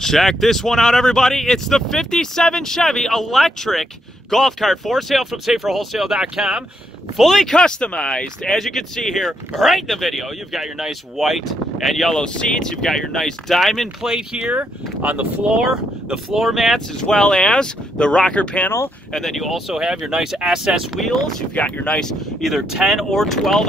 Check this one out, everybody. It's the 57 Chevy electric golf cart for sale from saferwholesale.com. Fully customized, as you can see here right in the video. You've got your nice white and yellow seats. You've got your nice diamond plate here on the floor, the floor mats, as well as the rocker panel. And then you also have your nice SS wheels. You've got your nice either 10 or 12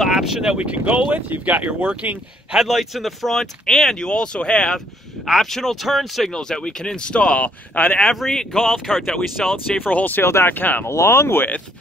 option that we can go with. You've got your working headlights in the front, and you also have optional turn signals that we can install on every golf cart that we sell at saferwholesale.com, along with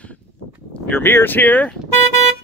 your mirrors here,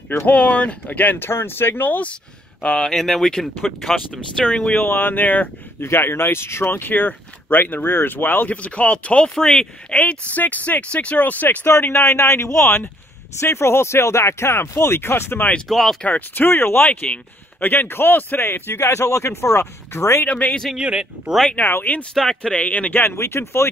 your horn, again, turn signals, uh, and then we can put custom steering wheel on there. You've got your nice trunk here right in the rear as well. Give us a call toll free 866 606 3991. SaferWholesale.com. Fully customized golf carts to your liking. Again, calls today if you guys are looking for a great, amazing unit right now in stock today. And again, we can fully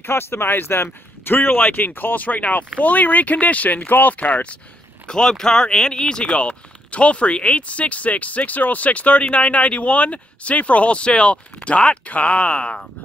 customize them to your liking. Calls right now. Fully reconditioned golf carts, club car, and E-Z-GO. Toll free 866 606 3991. SaferWholesale.com.